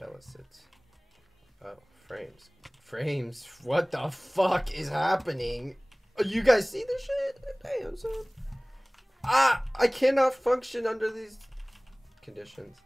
explicit. Oh, frames. Frames. What the fuck is happening? Oh, you guys see this shit? Damn. Ah, I cannot function under these conditions.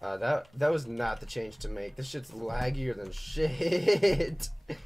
Uh, that that was not the change to make. This shit's laggier than shit.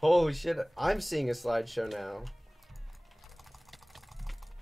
Holy shit! I'm seeing a slideshow now.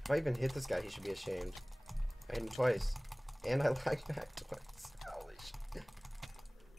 If I even hit this guy, he should be ashamed. I hit him twice, and I lagged back twice.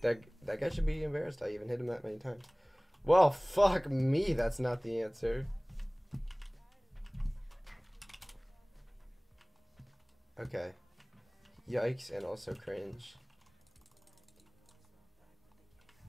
That that guy should be embarrassed. I even hit him that many times. Well, fuck me. That's not the answer. Okay. Yikes and also cringe.